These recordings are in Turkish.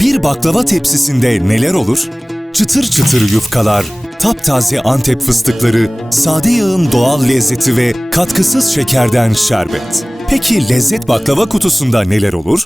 baklava tepsisinde neler olur? Çıtır çıtır yufkalar, taptaze Antep fıstıkları, sade yağın doğal lezzeti ve katkısız şekerden şerbet. Peki lezzet baklava kutusunda neler olur?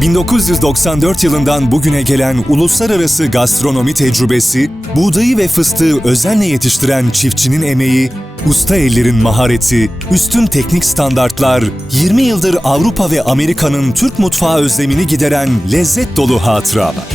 1994 yılından bugüne gelen uluslararası gastronomi tecrübesi, buğdayı ve fıstığı özenle yetiştiren çiftçinin emeği, usta ellerin mahareti, üstün teknik standartlar, 20 yıldır Avrupa ve Amerika'nın Türk mutfağı özlemini gideren lezzet dolu hatıralar.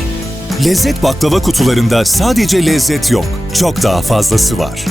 Lezzet baklava kutularında sadece lezzet yok, çok daha fazlası var.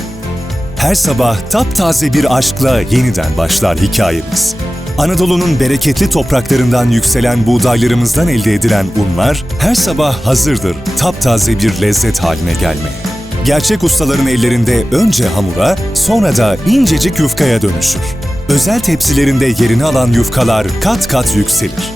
Her sabah taptaze bir aşkla yeniden başlar hikayemiz. Anadolu'nun bereketli topraklarından yükselen buğdaylarımızdan elde edilen unlar her sabah hazırdır taptaze bir lezzet haline gelmeye. Gerçek ustaların ellerinde önce hamura, sonra da incecik yufkaya dönüşür. Özel tepsilerinde yerini alan yufkalar kat kat yükselir.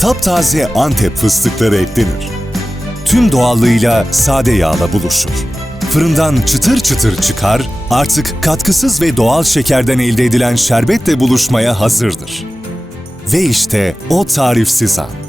Taptaze Antep fıstıkları eklenir tüm doğallığıyla sade yağla buluşur. Fırından çıtır çıtır çıkar, artık katkısız ve doğal şekerden elde edilen şerbetle buluşmaya hazırdır. Ve işte o tarifsiz an.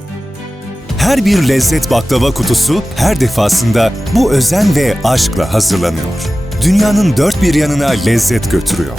Her bir lezzet baklava kutusu her defasında bu özen ve aşkla hazırlanıyor. Dünyanın dört bir yanına lezzet götürüyor.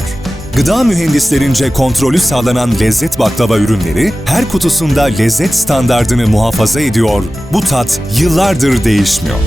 Gıda mühendislerince kontrolü sağlanan lezzet baklava ürünleri her kutusunda lezzet standardını muhafaza ediyor. Bu tat yıllardır değişmiyor.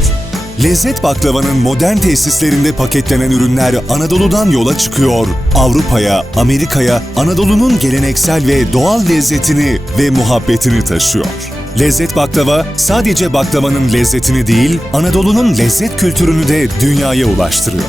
Lezzet baklavanın modern tesislerinde paketlenen ürünler Anadolu'dan yola çıkıyor. Avrupa'ya, Amerika'ya Anadolu'nun geleneksel ve doğal lezzetini ve muhabbetini taşıyor. Lezzet baklava sadece baklavanın lezzetini değil, Anadolu'nun lezzet kültürünü de dünyaya ulaştırıyor.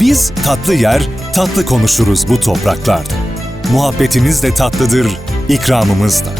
Biz tatlı yer, tatlı konuşuruz bu topraklarda. Muhabbetimiz de tatlıdır, ikramımız da.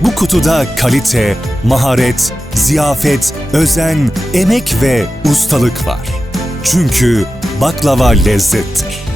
Bu kutuda kalite, maharet, ziyafet, özen, emek ve ustalık var. Çünkü baklava lezzettir.